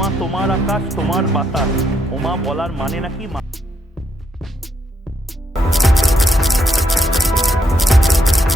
ওমা তোমার আকাশ, তোমার বাতাস। ওমা বলার মানে নাকি মা-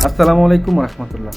আসসালামু আলাইকুম রহমতুল্লাহ।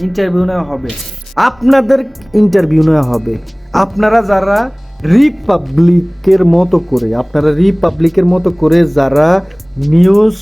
ইন্টারভিউ নেওয়া হবে। আপনাদের ইন্টারভিউ নেওয়া হবে। আপনারা যারা রিপাবলিকের মতো করে, আপনারা রিপাবলিকের মতো করে যারা নিউজ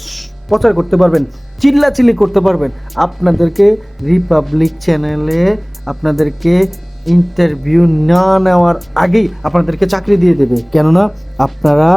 প্রচার করতে পারবেন, চিল্লাচিল্লি করতে পারবেন, আপনাদেরকে রিপাবলিক চ্যানেলে আপনাদেরকে ইন্টারভিউ না নেওয়ার আগেই আপনাদেরকে চাকরি দিয়ে দেবে। কেননা আপনারা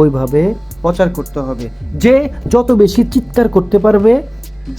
ওইভাবে প্রচার করতে হবে। যে যত বেশি চিৎকার করতে পারবে,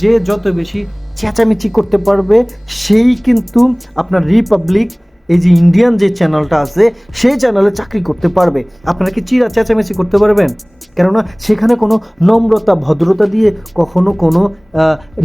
যে যত বেশি চেঁচামেচি করতে পারবে, সেই কিন্তু আপনার রিপাবলিক এই যে ইন্ডিয়ান যে চ্যানেলটা আছে, সেই চ্যানেলে চাকরি করতে পারবে। আপনারা কি চিরা চেঁচামেচি করতে পারবেন? কেননা সেখানে কোনো নম্রতা, ভদ্রতা দিয়ে কখনো কোনো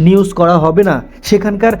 নিউজ করা হবে না। সেখানকার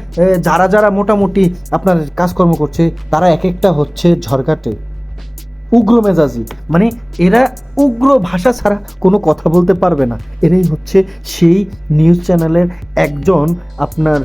যারা যারা মোটামুটি আপনার কাজকর্ম করছে, তারা এক একটা হচ্ছে ঝরকাটে উগ্র মেজাজি। মানে এরা উগ্র ভাষা ছাড়া কোনো কথা বলতে পারবে না। এরাই হচ্ছে সেই নিউজ চ্যানেলের একজন আপনার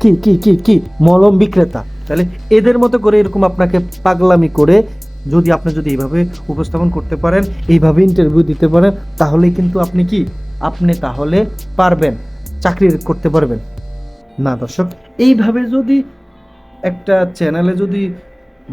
কি কি কি কি, মলম বিক্রেতা। তাহলে এদের মতো করে এরকম আপনাকে পাগলামি করে যদি আপনি যদি এইভাবে উপস্থাপন করতে পারেন, এইভাবে ইন্টারভিউ দিতে পারেন, তাহলে কিন্তু আপনি কি? আপনি তাহলে পারবেন, চাকরি করতে পারবেন। না দর্শক, এইভাবে যদি একটা চ্যানেলে যদি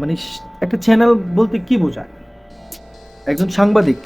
মানে একটা চ্যানেল বলতে কি বোঝায়? একজন সাংবাদিক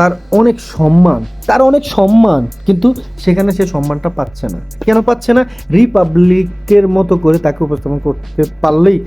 তার অনেক সম্মান, তার অনেক সম্মান, কিন্তু সেখানে সে সম্মানটা পাচ্ছে না। কেন পাচ্ছে না? রিপাবলিকের মতো করে তাকে উপস্থাপন করতে পারলেই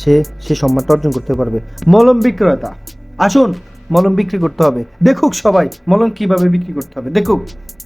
সে সে সম্মানটা অর্জন করতে পারবে। মলম বিক্রেতা, আসুন, মলম বিক্রি করতে হবে। দেখুক সবাই, মলম কীভাবে বিক্রি করতে হবে। দেখুক,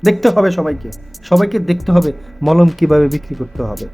দেখতে হবে সবাইকে। সবাইকে দেখতে হবে মলম কীভাবে বিক্রি করতে হবে।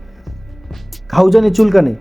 খাউজানি চুলকানি,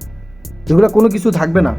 এগুলো কোনো কিছু থাকবে না।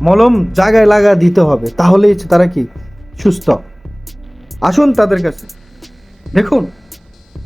মলম জায়গায় লাগা দিতে হবে, তাহলেই তারা কি? সুস্থ। আসুন তাদের কাছে। দেখুন,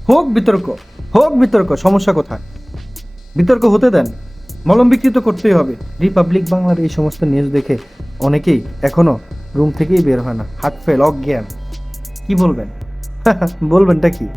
হোক বিতর্ক হোক বিতর্ক, সমস্যা কোথায়? বিতর্ক হতে দেন, মলম বিকৃত করতেই হবে। রিপাবলিক বাংলার এই সমস্ত নিউজ দেখে অনেকেই এখনও রুম থেকেই বের হয় না। হার্ট ফেল অজ্ঞান কি বলবেন? বলবেনটা কি?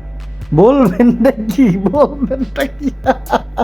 বলবেনটা কি? বলবেনটা কি?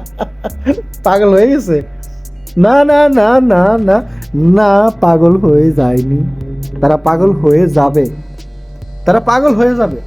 পাগল হয়ে গেছে? না না না না না না, পাগল হয়ে যায়নি। তারা পাগল হয়ে যাবে। তারা পাগল হয়ে যাবে।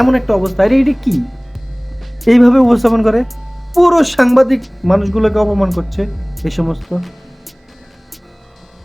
এমন একটা অবস্থা। আরে এটা কি? এইভাবে উপস্থাপন করে পুরো সাংবাদিক মানুষগুলোকে অপমান করছে এই সমস্ত।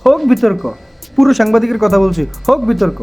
হোক বিতর্ক, পুরো সাংবাদিকের কথা বলছি, হোক বিতর্ক।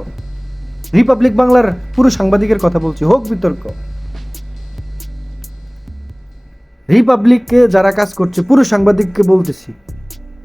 রিপাবলিক বাংলার পুরো সাংবাদিকের কথা বলছি, হোক বিতর্ক। রিপাবলিককে যারা কাজ করছে, পুরো সাংবাদিককে বলতেছি,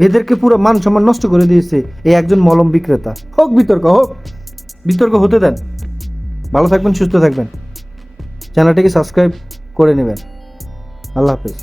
এদেরকে পুরো মান সম্মান নষ্ট করে দিয়েছে এই একজন মলম বিক্রেতা। হোক বিতর্ক হোক। বিতর্ক হতে দেন। ভালো থাকবেন সুস্থ থাকবেন। চ্যানেলটিকে সাবস্ক্রাইব করে নেবেন। আল্লাহ হাফেজ।